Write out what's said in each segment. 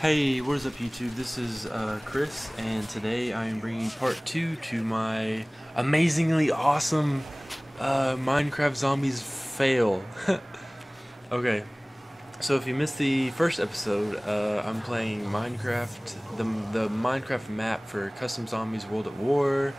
Hey, what is up YouTube? This is uh, Chris, and today I am bringing part 2 to my amazingly awesome uh, Minecraft Zombies fail. okay, so if you missed the first episode, uh, I'm playing Minecraft, the, the Minecraft map for Custom Zombies World at War.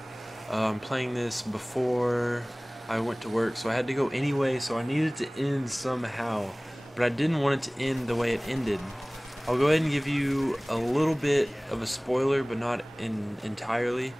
Uh, I'm playing this before I went to work, so I had to go anyway, so I needed to end somehow. But I didn't want it to end the way it ended. I'll go ahead and give you a little bit of a spoiler, but not in entirely.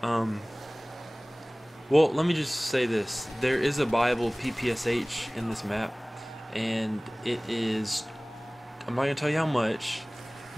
Um, well, let me just say this. There is a buyable PPSH in this map, and it is, I'm not going to tell you how much,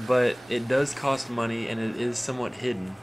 but it does cost money, and it is somewhat hidden.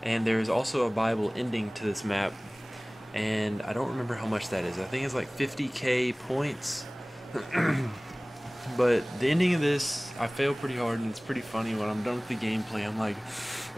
And there is also a buyable ending to this map, and I don't remember how much that is. I think it's like 50k points. But the ending of this, I fail pretty hard, and it's pretty funny when I'm done with the gameplay. I'm like,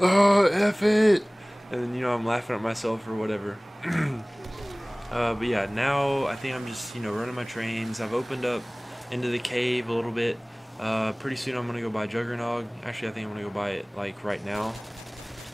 oh, F it! And then, you know, I'm laughing at myself or whatever. uh, but yeah, now I think I'm just, you know, running my trains. I've opened up into the cave a little bit. Uh, pretty soon I'm going to go buy Juggernog. Actually, I think I'm going to go buy it, like, right now.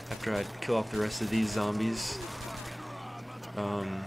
After I kill off the rest of these zombies. Um,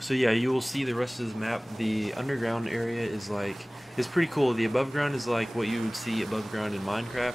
so yeah, you will see the rest of this map. The underground area is like is pretty cool. The above ground is like what you would see above ground in Minecraft.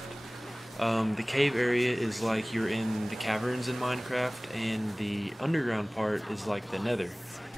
Um, the cave area is like you're in the caverns in Minecraft, and the underground part is like the nether.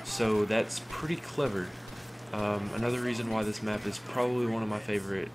So that's pretty clever. Um, another reason why this map is probably one of my favorite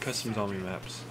custom zombie maps.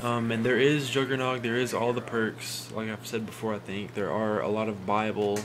Um, and there is Juggernog, there is all the perks, like I've said before I think. There are a lot of buyable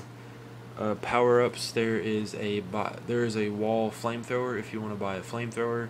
uh, power ups. There is a there is a wall flamethrower if you want to buy a flamethrower.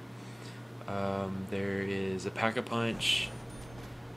Um, there is a pack a punch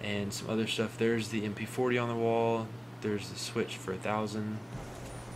and some other stuff. There's the MP40 on the wall. There's the switch for a thousand.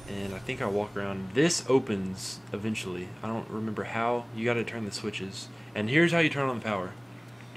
And I think I walk around. This opens eventually. I don't remember how. You got to turn the switches. And here's how you turn on the power.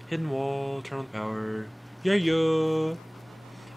Hidden wall, turn on the power. Yeah, yeah.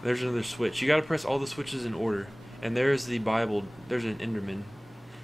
There's another switch. You got to press all the switches in order. And there's the buyable. There's an Enderman.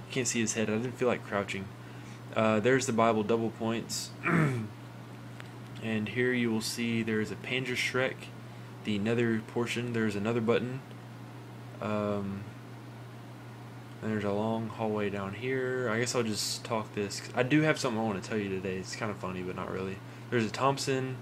Can't see his head. I didn't feel like crouching. Uh, there's the buyable double points. and here you will see there's a Panzerschreck. The nether portion. There's another button. Um, and there's a long hallway down here. I guess I'll just talk this. I do have something I want to tell you today. It's kind of funny, but not really. There's a Thompson.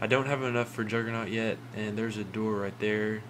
I don't have enough for Juggernog yet. And there's a door right there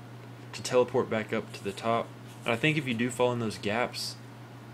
to teleport back up to the top. And I think if you do fall in those gaps,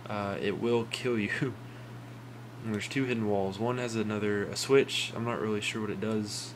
uh, it will kill you. there's two hidden walls. One has another a switch. I'm not really sure what it does.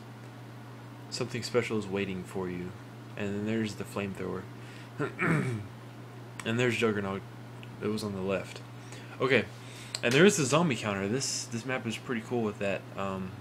Something special is waiting for you. And then there's the flamethrower. and there's Juggernog. It was on the left. Okay. And there is the zombie counter. This this map is pretty cool with that. Um,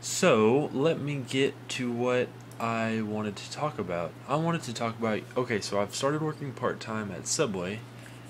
so let me get to what I wanted to talk about. I wanted to talk about okay, so I've started working part time at Subway,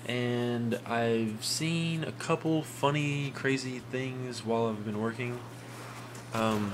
and I've seen a couple funny, crazy things while I've been working. Um,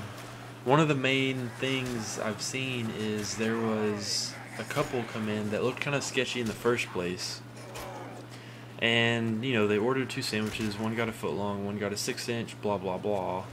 one of the main things I've seen is there was a couple come in that looked kind of sketchy in the first place. And, you know, they ordered two sandwiches. One got a foot long, one got a six inch, blah, blah, blah.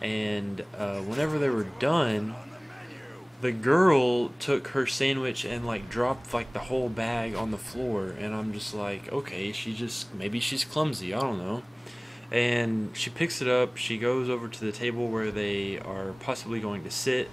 And uh, whenever they were done, the girl took her sandwich and like dropped like the whole bag on the floor and i'm just like okay she just maybe she's clumsy i don't know. And she picks it up she goes over to the table where they are possibly going to sit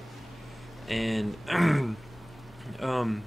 and um,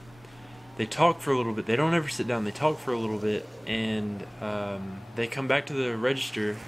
they talk for a little bit they don't ever sit down they talk for a little bit and um, they come back to the register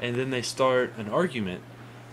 and then they start an argument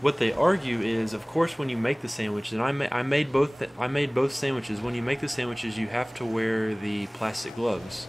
what they argue is, of course, when you make the sandwiches, and I, ma- I made both. Th- I made both sandwiches. When you make the sandwiches, you have to wear the plastic gloves.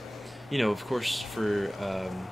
You know, of course, for um,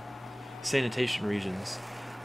sanitation reasons.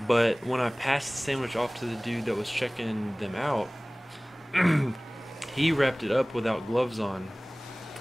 But when I passed the sandwich off to the dude that was checking them out, he wrapped it up without gloves on.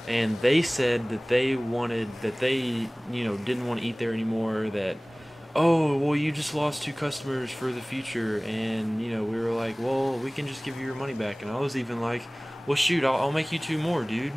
And they said that they wanted that they, you know, didn't want to eat there anymore. That oh well you just lost two customers for the future and you know we were like well we can just give you your money back and i was even like well shoot i'll, I'll make you two more dude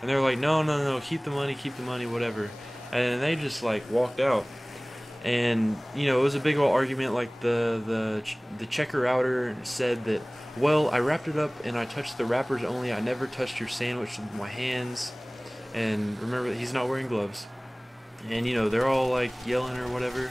and they're like no no no keep the money keep the money whatever and they just like walked out and you know it was a big old argument. Like the the the checker outer said that, well, I wrapped it up and I touched the wrappers only. I never touched your sandwich with my hands. And remember, he's not wearing gloves. And you know they're all like yelling or whatever.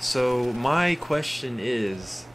So my question is,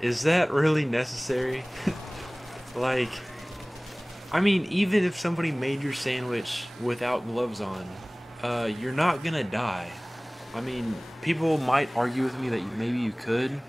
is that really necessary? like, I mean, even if somebody made your sandwich without gloves on, uh, you're not gonna die. I mean, people might argue with me that maybe you could,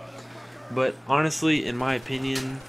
but honestly, in my opinion,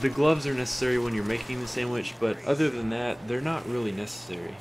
the gloves are necessary when you're making the sandwich, but other than that, they're not really necessary.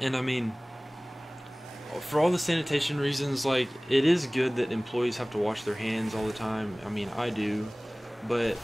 And I mean, for all the sanitation reasons, like, it is good that employees have to wash their hands all the time. I mean, I do, but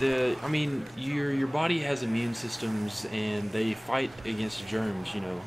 the I mean your your body has immune systems and they fight against germs. You know,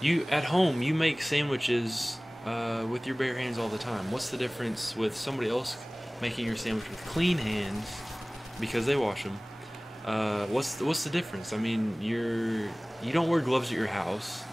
you at home you make sandwiches uh, with your bare hands all the time. What's the difference with somebody else making your sandwich with clean hands because they wash them? Uh, what's the, what's the difference? I mean, you're you don't wear gloves at your house,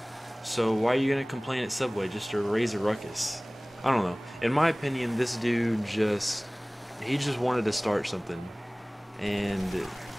so why are you gonna complain at Subway just to raise a ruckus? I don't know. In my opinion, this dude just he just wanted to start something, and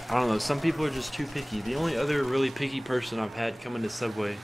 I don't know. Some people are just too picky. The only other really picky person I've had coming to Subway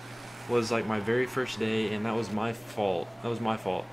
was like my very first day, and that was my fault. That was my fault.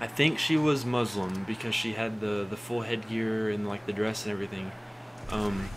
I think she was Muslim because she had the the full headgear and like the dress and everything. Um,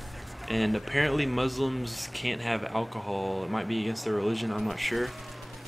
and apparently Muslims can't have alcohol. It might be against their religion. I'm not sure.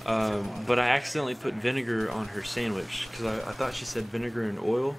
Um, but I accidentally put vinegar on her sandwich because I, I thought she said vinegar and oil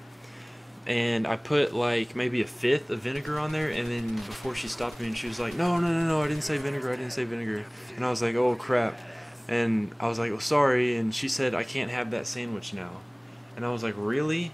and I put like maybe a fifth of vinegar on there, and then before she stopped me, and she was like, "No, no, no, no, I didn't say vinegar. I didn't say vinegar." And I was like, "Oh crap!" And I was like, "Oh, sorry." And she said, "I can't have that sandwich now." And I was like, "Really?"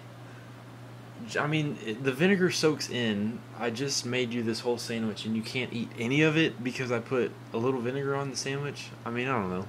I mean, the vinegar soaks in. I just made you this whole sandwich, and you can't eat any of it because I put a little vinegar on the sandwich. I mean, I don't know.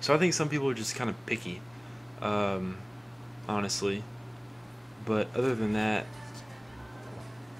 So I think some people are just kind of picky, um, honestly. But other than that,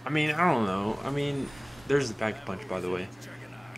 I mean, I don't know. I mean, there's the pack punch, by the way.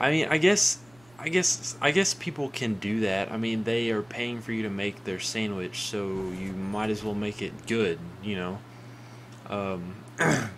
I mean, I guess, I guess, I guess people can do that. I mean, they are paying for you to make their sandwich, so you might as well make it good, you know. Um, and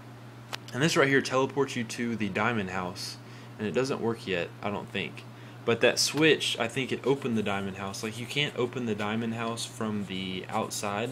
this right here teleports you to the diamond house, and it doesn't work yet, I don't think. But that switch, I think it opened the diamond house. Like you can't open the diamond house from the outside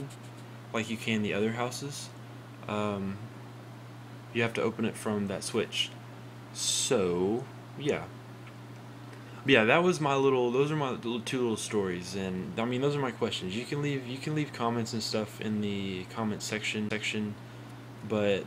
like you can the other houses. Um, you have to open it from that switch. So, yeah. Yeah, that was my little. Those are my little, two little stories, and I mean, those are my questions. You can leave. You can leave comments and stuff in the comment section section, but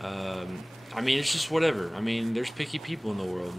um, I mean, it's just whatever. I mean, there's picky people in the world.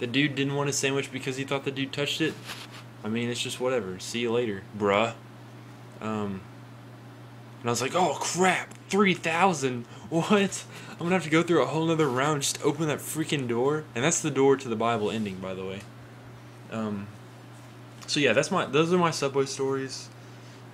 The dude didn't want a sandwich because he thought the dude touched it. I mean, it's just whatever. See you later, bruh. Um, and I was like, oh crap, 3,000? What? I'm gonna have to go through a whole nother round just to open that freaking door. And that's the door to the buyable ending, by the way. Um, so yeah, that's my those are my Subway stories.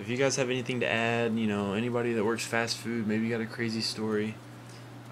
If you guys have anything to add, you know, anybody that works fast food, maybe you got a crazy story,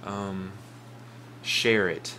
um, share it.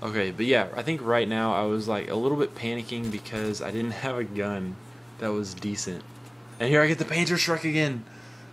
Okay, but yeah, I think right now I was like a little bit panicking because I didn't have a gun that was decent. And here I get the Panzerschreck again.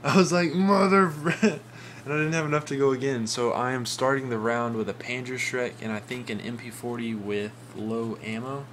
I was like, mother. and I didn't have enough to go again, so I am starting the round with a Panzerschreck and I think an MP40 with low ammo.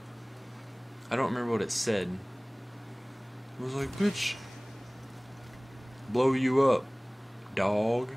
I don't remember what it said. It was like, bitch, blow you up, dog.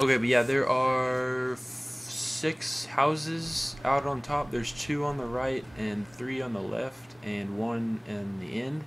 Okay, but yeah, there are six houses out on top. There's two on the right and three on the left and one in the end.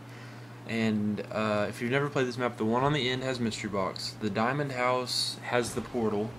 And uh, if you've never played this map, the one on the end has Mystery Box. The Diamond House has the portal.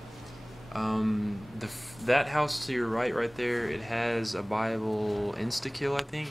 Um, the that house to your right, right there, it has a buyable insta kill, I think.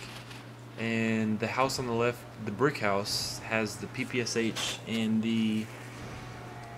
And the house on the left, the brick house, has the PPSH and the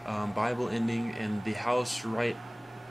um, buyable ending. And the house right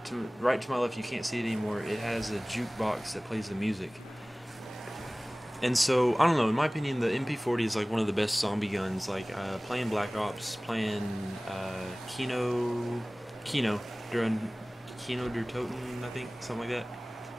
to right to my left, you can't see it anymore. It has a jukebox that plays the music. And so I don't know. In my opinion, the MP40 is like one of the best zombie guns. Like uh, playing Black Ops, playing uh, Kino, Kino during Kino der Toten, I think something like that.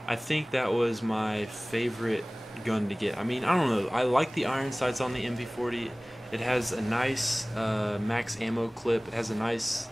I think that was my favorite gun to get. I mean, I don't know. I like the iron sights on the MP40. It has a nice uh, max ammo clip. It has a nice,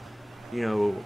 you know,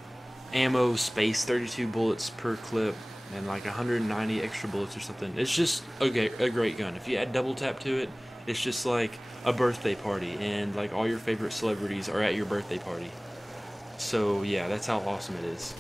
ammo space, 32 bullets per clip, and like 190 extra bullets or something. It's just a, a great gun. If you add double tap to it, it's just like a birthday party, and like all your favorite celebrities are at your birthday party. So yeah, that's how awesome it is.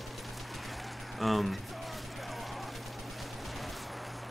Um,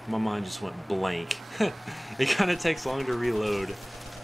my mind just went blank. it kind of takes long to reload.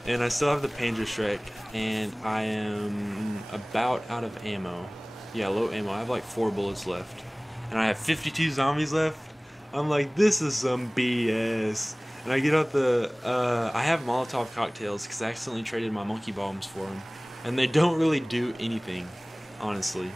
And I still have the Panzerschreck, and I am about out of ammo. Yeah, low ammo. I have like four bullets left. And I have 52 zombies left. I'm like, this is some BS. And I get out the, uh, I have Molotov cocktails because I accidentally traded my monkey bombs for them. And they don't really do anything, honestly.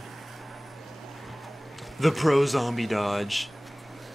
The pro zombie dodge.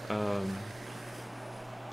Um,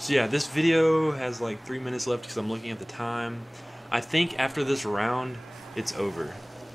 so yeah, this video has like three minutes left because I'm looking at the time. I think after this round, it's over.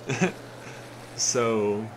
so,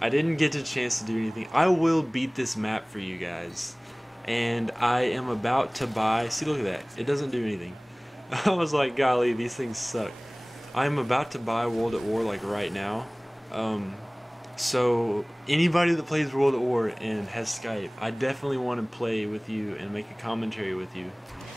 I didn't get a chance to do anything. I will beat this map for you guys. And I am about to buy... See, look at that. It doesn't do anything. I was like, golly, these things suck. I'm about to buy World at War, like, right now. Um, so, anybody that plays World at War and has Skype, I definitely want to play with you and make a commentary with you.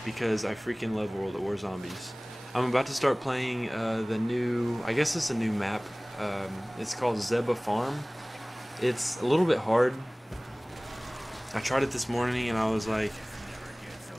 Because I freaking love World at War Zombies. I'm about to start playing uh, the new, I guess it's a new map. Um, it's called Zeba Farm. It's a little bit hard. I tried it this morning and I was like,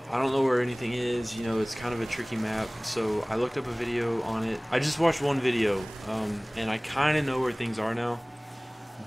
I don't know where anything is, you know, it's kind of a tricky map. So I looked up a video on it. I just watched one video um, and I kind of know where things are now.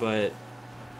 But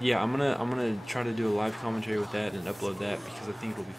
yeah, I'm gonna I'm gonna try to do a live commentary with that and upload that because I think it'll be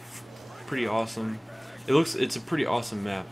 pretty awesome. It looks it's a pretty awesome map.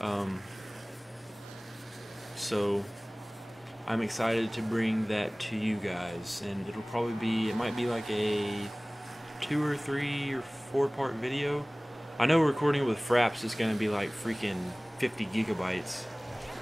Um, so I'm excited to bring that to you guys, and it'll probably be it might be like a two or three or four part video. I know recording with Fraps is gonna be like freaking 50 gigabytes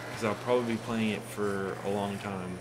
because I'll probably be playing it for a long time.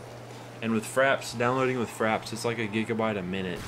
And with Fraps, downloading with Fraps, it's like a gigabyte a minute.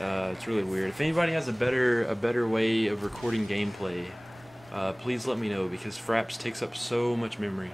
Uh, it's really weird. If anybody has a better a better way of recording gameplay, uh, please let me know because Fraps takes up so much memory.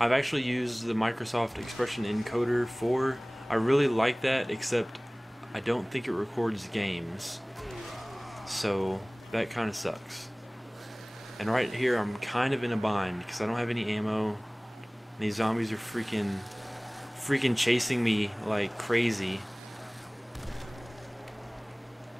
I've actually used the Microsoft Expression Encoder 4. I really like that, except I don't think it records games. So that kind of sucks. And right here, I'm kind of in a bind because I don't have any ammo. These zombies are freaking, freaking chasing me like crazy.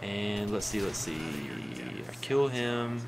And let's see, let's see. I kill him.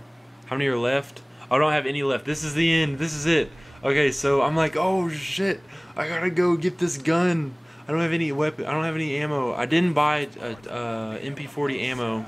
How many are left? Oh, I don't have any left. This is the end. This is it. Okay, so I'm like, oh shit, I gotta go get this gun. I don't have any weapon. I don't have any ammo. I didn't buy a, a MP40 ammo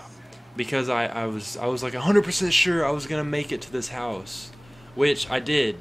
because I, I was I was like 100% sure I was gonna make it to this house, which I did.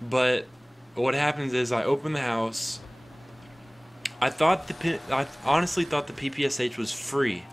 But what happens is I open the house. I thought the I honestly thought the PPSH was free.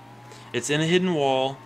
It's in a hidden wall.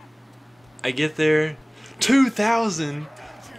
I get there, 2,000.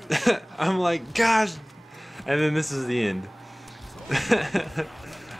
I'm like, gosh. And then this is the end.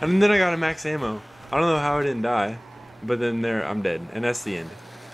and then I got a max ammo. I don't know how I didn't die. But then there, I'm dead. And that's the end.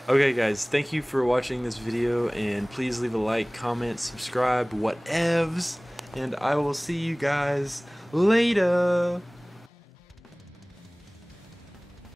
Okay, guys, thank you for watching this video. And please leave a like, comment, subscribe, whatevs. And I will see you guys later.